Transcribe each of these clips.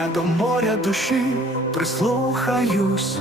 Я до моря душі прислухаюсь,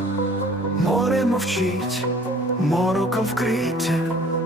море мовчить, мороком вкриття,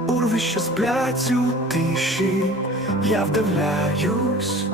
урвище сплять у тиші, я вдивляюсь,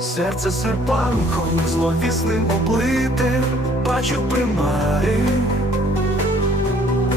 серце серпанком зловісним облите, бачу примари,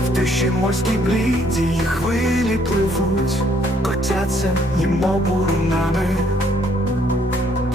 в тиші морській бліді хвилі пливуть, котяться, німо бурунами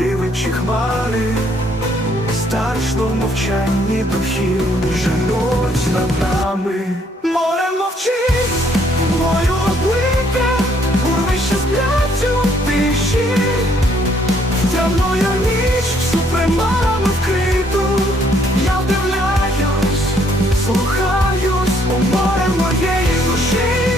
привичі хмари, старшно мовчанні духів женуть над нами.